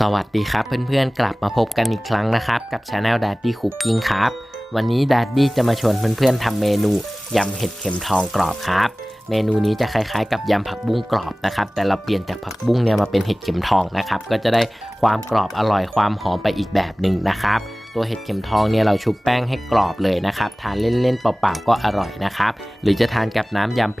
สวัสดีครับเพื่อนๆ กลับมาพบกันอีกครั้งนะครับ กับช anel Daddy Cooking ครับ วันนี้ Daddy จะมาชวนเพื่อนๆทำเมนูยำเห็ดเข็มทองกรอบครับ เมนูนี้จะคล้ายๆ กับยำผักบุ้งกรอบนะครับ แต่เราเปลี่ยนจากผักบุ้งเนี่ยมาเป็นเห็ดเข็มทองนะครับ ก็จะได้ความกรอบอร่อยความหอมไปอีกแบบหนึ่งนะครับ ตัวเห็ดเข็มทองเนี่ยเราชุบแป้งให้กรอบเลยนะครับ ทานเล่นๆเปล่าๆก็อร่อยนะครับ หรือจะทานกับน้ำยำพ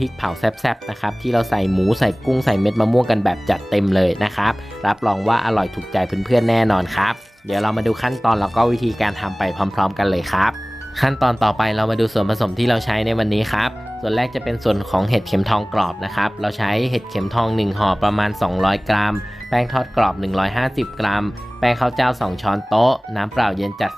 ริกเผาแซ่บๆนะครับที่เราใส่หมูใส่กุ้งใส่เม็ดมะม่วงกันแบบจัดเต็มเลยนะครับ รับรองว่าอร่อยถูกใจเพื่อนๆแน่นอนครับ เดี๋ยวเรามาดูขั้นตอนแล้วก็วิธีการทำไปพร้อม ๆ กันเลยครับ ขั้นตอนต่อไปเรามาดูส่วนผสมที่เราใช้ในวันนี้ครับ ส่วนแรกจะเป็นส่วนของเห็ดเข็มทองกรอบนะครับ เราใช้เห็ดเข็มทอง 1ห่อประมาณ 200 กรัม แป้งทอดกรอบ 150 กรัม แป้งข้าวเจ้า 2 ช้อนโต๊ะ น้ำเปล่าเย็นจัด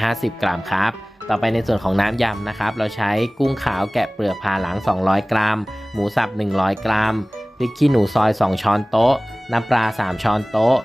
250 กรัมครับ ต่อไปในส่วนของน้ำยำนะครับ เราใช้กุ้งขาวแกะเปลือกผ่าหลัง 200 กรัม หมูสับ 100 กรัม พริกขี้หนูซอย 2 ช้อนโต๊ะ น้ำปลา 3 ช้อนโต๊ะ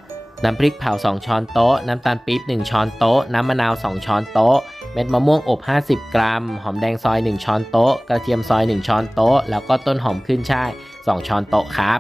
น้ำพริกเผา 2 ช้อนโต๊ะ น้ำตาลปี๊บ 1 ช้อนโต๊ะ น้ำมะนาว 2 ช้อนโต๊ะ เม็ดมะม่วงอบ 50 กรัม หอมแดงซอย 1 ช้อนโต๊ะ กระเทียมซอย 1 ช้อนโต๊ะ แล้วก็ต้นหอมขึ้นช่าย 2 ช้อนโต๊ะครับ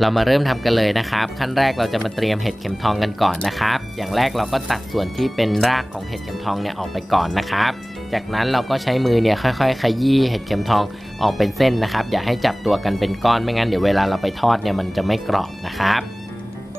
เรามาเริ่มทำกันเลยนะครับ ขั้นแรกเราจะมาเตรียมเห็ดเข็มทองกันก่อนนะครับ อย่างแรกเราก็ตัดส่วนที่เป็นรากของเห็ดเข็มทองเนี่ยออกไปก่อนนะครับ จากนั้นเราก็ใช้มือเนี่ยค่อย ๆ ขยี้เห็ดเข็มทองออกเป็นเส้นนะครับ อย่าให้จับตัวกันเป็นก้อนไม่งั้นเดี๋ยวเวลาเราไปทอดเนี่ยมันจะไม่กรอบนะครับ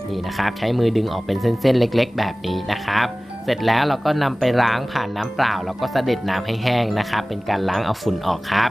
นี่นะครับใช้มือดึงออกเป็นเส้นๆเล็ก ๆ แบบนี้นะครับ เสร็จแล้วเราก็นำไปล้างผ่านน้ำเปล่า แล้วก็เสด็จน้ำให้แห้งนะครับ เป็นการล้างเอาฝุ่นออกครับ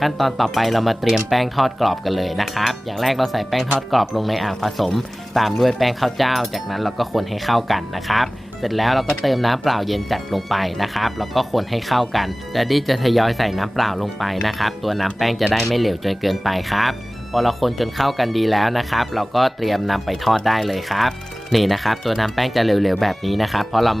ขั้นตอนต่อไปเรามาเตรียมแป้งทอดกรอบกันเลยนะครับ อย่างแรกเราใส่แป้งทอดกรอบลงในอ่างผสม ตามด้วยแป้งข้าวเจ้า จากนั้นเราก็คนให้เข้ากันนะครับเสร็จแล้วเราก็เติมน้ำเปล่าเย็นจัดลงไปนะครับ แล้วก็คนให้เข้ากันแดดดี้จะทยอยใส่น้ำเปล่าลงไปนะครับ ตัวน้ำแป้งจะได้ไม่เหลวจนเกินไปครับ พอเราคนจนเข้ากันดีแล้วนะครับ เราก็เตรียมนำไปทอดได้เลยครับ นี่นะครับตัวน้ำแป้งจะเหลวๆแบบนี้นะครับเพราะเราไ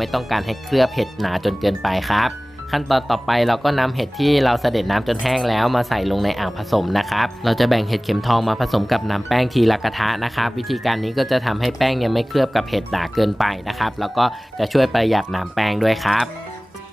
ม่ต้องการให้เคลือบเห็ดหนาจนเกินไปครับ ขั้นตอนต่อไปเราก็นำเห็ดที่เราเสด็จน้ำจนแห้งแล้วมาใส่ลงในอ่างผสมนะครับเราจะแบ่งเห็ดเข็มทองมาผสมกับน้ำแป้งทีละกระทะนะครับ วิธีการนี้ก็จะทำให้แป้งเนี่ยไม่เคลือบกับเห็ดหนาเกินไปนะครับแล้วก็จะช่วยประหยัดน้ำแป้งด้วยครับ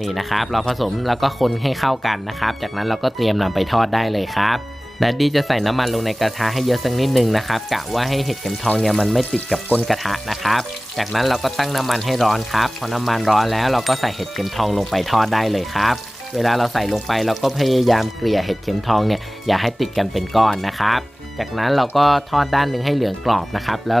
นี่นะครับ เราผสมแล้วก็คนให้เข้ากันนะครับ จากนั้นเราก็เตรียมนำไปทอดได้เลยครับ ดดดี้จะใส่น้ำมันลงในกระทะให้เยอะสักนิดนึงนะครับกะว่าให้เห็ดเข็มทองเนี่ยมันไม่ติดกับก้นกระทะนะครับ จากนั้นเราก็ตั้งน้ำมันให้ร้อนครับพอน้ำมันร้อนแล้วเราก็ใส่เห็ดเข็มทองลงไปทอดได้เลยครับ เวลาเราใส่ลงไปเราก็พยายามเกลี่ยเห็ดเข็มทองเนี่ยอย่าให้ติดกันเป็นก้อนนะครับ จากนั้นเราก็ทอดด้านหนึ่งให้เหลืองกรอบนะครับแล้ว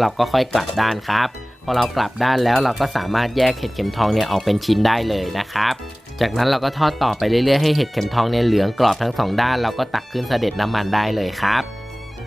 เราก็ค่อยกลับด้านครับ อเรากลับด้านแล้วเราก็สามารถแยกเห็ดเข็มทองเนี่ยออกเป็นชิ้นได้เลยนะครับ จากนั้นเราก็ทอดต่อไปเรื่อยๆให้เห็ดเข็มทองเนี่ยเหลืองกรอบทั้งสองด้านเราก็ตักขึ้นเสด็จน้ำมันได้เลยครับ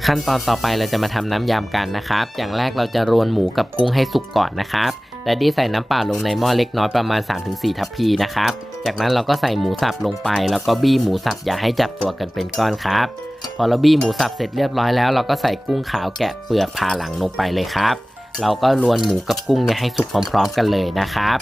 ขั้นตอนต่อไปเราจะมาทำน้ำยำกันนะครับ อย่างแรกเราจะรวนหมูกับกุ้งให้สุกก่อนนะครับแดดดี้ใส่น้ำเปล่าลงในหม้อเล็กน้อยประมาณ 3-4 ทัพพีนะครับ จากนั้นเราก็ใส่หมูสับลงไป แล้วก็บี้หมูสับอย่าให้จับตัวกันเป็นก้อนครับ พอเราบี้หมูสับเสร็จเรียบร้อยแล้ว เราก็ใส่กุ้งขาวแกะเปลือกผ่าหลังลงไปเลยครับ เราก็รวนหมูกับกุ้งเนี่ยให้สุกพร้อม ๆ กันเลยนะครับ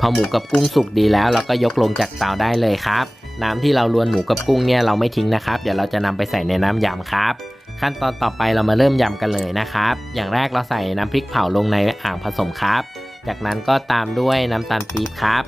พอหมูกับกุ้งสุกดีแล้ว เราก็ยกลงจากเตาได้เลยครับ น้ำที่เรารวนหมูกับกุ้งเนี่ยเราไม่ทิ้งนะครับ เดี๋ยวเราจะนำไปใส่ในน้ำยำครับ ขั้นตอนต่อไปเรามาเริ่มยำกันเลยนะครับ อย่างแรกเราใส่น้ำพริกเผาลงในอ่างผสมครับ จากนั้นก็ตามด้วยน้ำตาลปี๊บครับ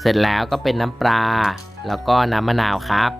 เสร็จแล้วก็เป็นน้ำปลาแล้วก็น้ำมะนาวครับ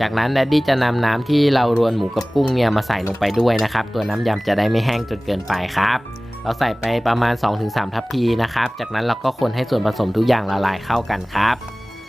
จากนั้นแดดดี้จะนำน้ำที่เรารวนหมูกับกุ้งเนี่ยมาใส่ลงไปด้วยนะครับ ตัวน้ำยำจะได้ไม่แห้งจนเกินไปครับ เราใส่ไปประมาณ 2-3 ทัพพีนะครับ จากนั้นเราก็คนให้ส่วนผสมทุกอย่างละลายเข้ากันครับ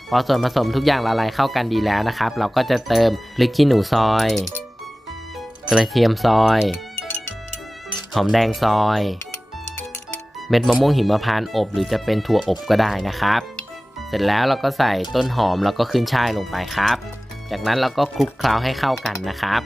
พอส่วนผสมทุกอย่างละลายเข้ากันดีแล้วนะครับ เราก็จะเติมพริกขี้หนูซอย กระเทียมซอยหอมแดงซอย เม็ดมะม่วงหิมพานต์อบหรือจะเป็นถั่วอบก็ได้นะครับ เสร็จแล้วเราก็ใส่ต้นหอมแล้วก็ขึ้นช่ายลงไปครับ จากนั้นเราก็คลุกเคล้าให้เข้ากันนะครับ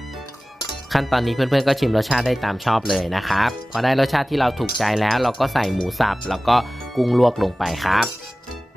ขั้นตอนนี้เพื่อนๆก็ชิมรสชาติได้ตามชอบเลยนะครับ พอได้รสชาติที่เราถูกใจแล้วเราก็ใส่หมูสับแล้วก็กุ้งลวกลงไปครับ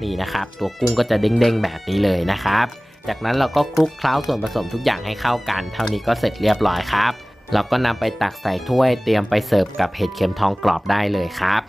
นี่นะครับ ตัวกุ้งก็จะเด้งๆแบบนี้เลยนะครับ จากนั้นเราก็คลุกเคล้าส่วนผสมทุกอย่างให้เข้ากัน เท่านี้ก็เสร็จเรียบร้อยครับ เราก็นำไปตักใส่ถ้วยเตรียมไปเสิร์ฟกับเห็ดเข็มทองกรอบได้เลยครับ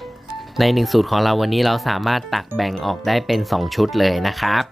ในหนึ่งสูตรของเราวันนี้เราสามารถตักแบ่งออกได้เป็น 2 ชุดเลยนะครับ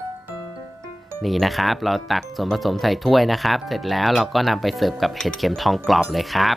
นี่นะครับ เราตักส่วนผสมใส่ถ้วยนะครับ เสร็จแล้วเราก็นำไปเสิร์ฟกับเห็ดเข็มทองกรอบเลยครับ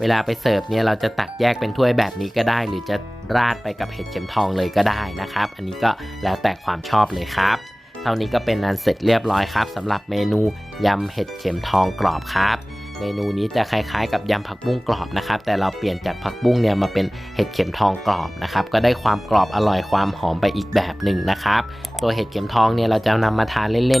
เวลาไปเสิร์ฟเนี่ยเราจะตักแยกเป็นถ้วยแบบนี้ก็ได้ หรือจะราดไปกับเห็ดเข็มทองเลยก็ได้นะครับ อันนี้ก็แล้วแต่ความชอบเลยครับ เท่านี้ก็เป็นนันเสร็จเรียบร้อยครับสำหรับเมนูยำเห็ดเข็มทองกรอบครับ เมนูนี้จะคล้ายๆ กับยำผักบุ้งกรอบนะครับ แต่เราเปลี่ยนจากผักบุ้งเนี่ยมาเป็นเห็ดเข็มทองกรอบนะครับ ก็ได้ความกรอบอร่อยความหอมไปอีกแบบหนึ่งนะครับ ตัวเห็ดเข็มทองเนี่ยเราจะนำมาทานเล่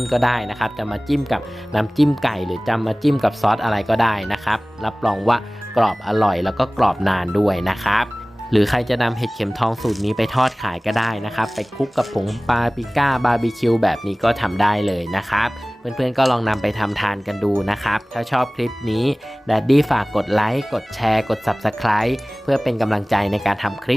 นๆก็ได้นะครับ จะมาจิ้มกับน้ำจิ้มไก่ หรือจะมาจิ้มกับซอสอะไรก็ได้นะครับ รับรองว่ากรอบอร่อยแล้วก็กรอบนานด้วยนะครับ หรือใครจะนำเห็ดเข็มทองสูตรนี้ไปทอดขายก็ได้นะครับ ไปคลุกกับผงปาปริก้าบาร์บีคิวแบบนี้ก็ทำได้เลยนะครับเพื่อนๆก็ลองนำไปทำทานกันดูนะครับ ถ้าชอบคลิปนี้แดดดี้ฝากกดไลค์ กดแชร์ กด Subscribe เพื่อเป็นกำลังใจในการทำคลิ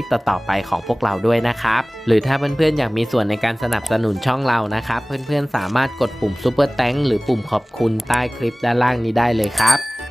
ปต่อๆไปของพวกเราด้วยนะครับ หรือถ้าเพื่อนๆอยากมีส่วนในการสนับสนุนช่องเรานะครับ เพื่อนๆสามารถกดปุ่ม Super t h a n k หรือปุ่มขอบคุณใต้คลิปด้านล่างนี้ได้เลยครับ